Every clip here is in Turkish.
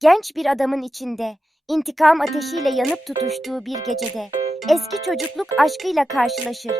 Genç bir adamın içinde, intikam ateşiyle yanıp tutuştuğu bir gecede eski çocukluk aşkıyla karşılaşır.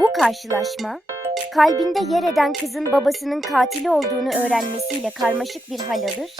Bu karşılaşma, kalbinde yer eden kızın babasının katili olduğunu öğrenmesiyle karmaşık bir hal alır.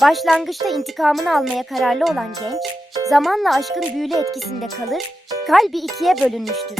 Başlangıçta intikamını almaya kararlı olan genç, zamanla aşkın büyülü etkisinde kalır, kalbi ikiye bölünmüştür.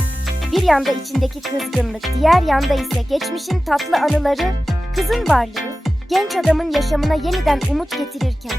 Bir yanda içindeki kızgınlık, diğer yanda ise geçmişin tatlı anıları, kızın varlığı, genç adamın yaşamına yeniden umut getirirken,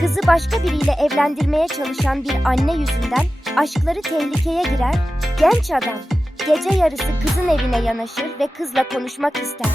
kızı başka biriyle evlendirmeye çalışan bir anne yüzünden aşkları tehlikeye girer, genç adam gece yarısı kızın evine yanaşır ve kızla konuşmak ister.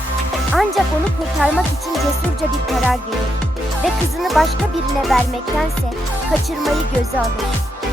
Ancak onu kurtarmak için cesurca bir karar verir ve kızını başka birine vermektense kaçırmayı göze alır.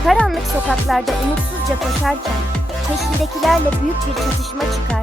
Karanlık sokaklarda umutsuzca koşarken peşindekilerle büyük bir çatışma çıkar.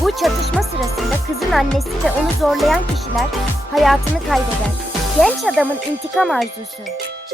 Bu çatışma sırasında kızın annesi ve onu zorlayan kişiler hayatını kaybeder. Genç adamın intikam arzusu,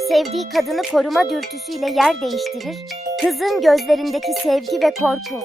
sevdiği kadını koruma dürtüsüyle yer değiştirir. Kızın gözlerindeki sevgi ve korku,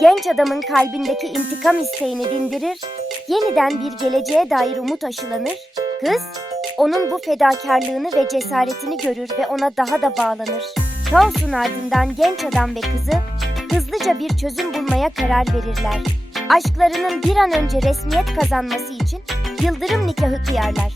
genç adamın kalbindeki intikam isteğini dindirir. Yeniden bir geleceğe dair umut aşılanır. Kız, onun bu fedakarlığını ve cesaretini görür ve ona daha da bağlanır. Kaosun ardından genç adam ve kızı hızlıca bir çözüm bulmaya karar verirler. Aşklarının bir an önce resmiyet kazanması için yıldırım nikahı kıyarlar.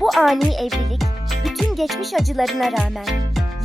Bu ani evlilik bütün geçmiş acılarına rağmen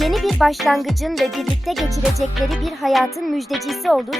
yeni bir başlangıcın ve birlikte geçirecekleri bir hayatın müjdecisi olur.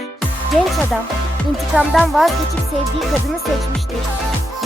Genç adam intikamdan vazgeçip sevdiği kadını seçmiştir.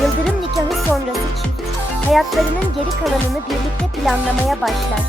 Yıldırım nikahı sonrası çift hayatlarının geri kalanını birlikte planlamaya başlar.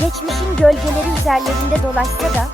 Geçmişin gölgeleri üzerlerinde dolaşsa da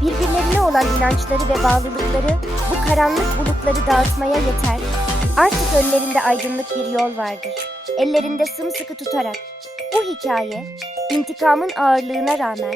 birbirlerine olan inançları ve bağlılıkları bu karanlık bulutları dağıtmaya yeter. Artık önlerinde aydınlık bir yol vardır. Ellerinde sımsıkı tutarak. Bu hikaye, intikamın ağırlığına rağmen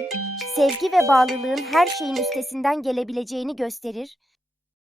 sevgi ve bağlılığın her şeyin üstesinden gelebileceğini gösterir